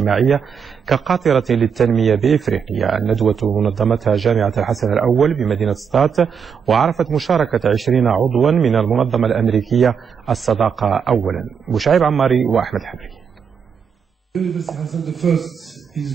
الاجتماعية كقاطرة للتنمية بإفريقيا. الندوة نظمتها جامعة الحسن الأول بمدينة سطات وعرفت مشاركة 20 عضوا من المنظمة الأمريكية الصداقة أولا. بشعيب عماري وأحمد حبري.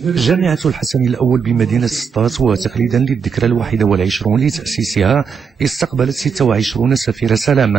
جامعة الحسن الأول بمدينة سطات وتقليدا للذكرى الواحدة والعشرون لتأسيسها استقبلت 26 سفير سلام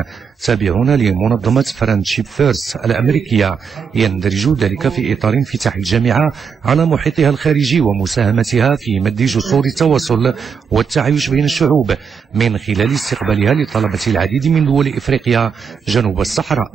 تابعون لمنظمة Friendship First الأمريكية. يندرج ذلك في إطار انفتاح الجامعة على محيطها الخارجي ومساهمتها في مد جسور التواصل والتعايش بين الشعوب من خلال استقبالها لطلبة العديد من دول إفريقيا جنوب الصحراء.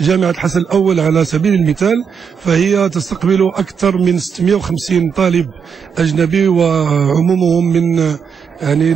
جامعة حسن الأول على سبيل المثال فهي تستقبل أكثر من 650 طالب أجنبي وعمومهم من يعني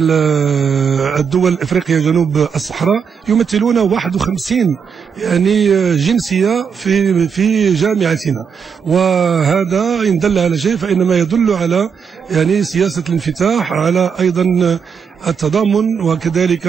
الدول الافريقيه جنوب الصحراء يمثلون 51 يعني جنسية في في جامعتنا. وهذا إن دل على شيء فإنما يدل على يعني سياسة الانفتاح على أيضا التضامن وكذلك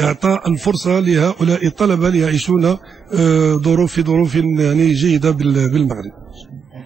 إعطاء الفرصة لهؤلاء الطلبة ليعيشون آه، ظروف في ظروف يعني جيدة بالمغرب.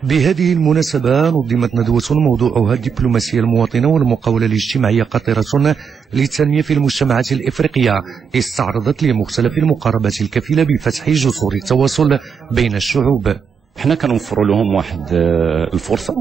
بهذه المناسبة نظمت ندوة موضوعها الدبلوماسية المواطنة والمقاولة الاجتماعية قاطرة للتنمية في المجتمعات الإفريقية استعرضت لمختلف المقاربات الكفيلة بفتح جسور التواصل بين الشعوب. إحنا كنوفروا لهم واحد آه، الفرصة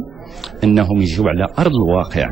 إنهم يجوا على أرض الواقع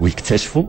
ويكتشفوا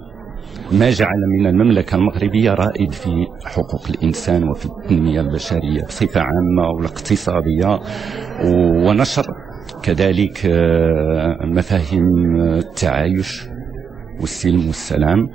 ما جعل من المملكة المغربية رائد في حقوق الإنسان وفي التنمية البشرية بصفة عامة والاقتصادية ونشر كذلك آه، مفاهيم التعايش والسلم والسلام.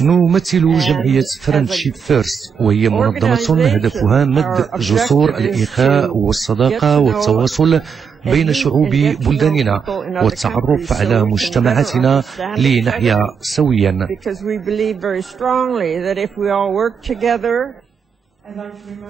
نمثل جمعية Friendship First وهي منظمة هدفها مد جسور الإخاء والصداقة والتواصل بين شعوب بلداننا والتعرف على مجتمعاتنا لنحيا سويا.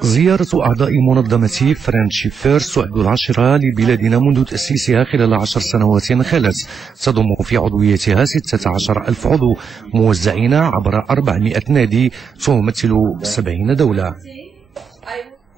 زيارة أعضاء منظمة فرنش فيرس تعد العاشرة لبلادنا منذ تأسيسها خلال عشر سنوات خلت. تضم في عضويتها 16 ألف عضو موزعين عبر 400 نادي تمثل 70 دولة.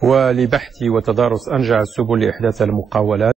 ولبحث وتدارس أنجع السبل لإحداث المقاولات.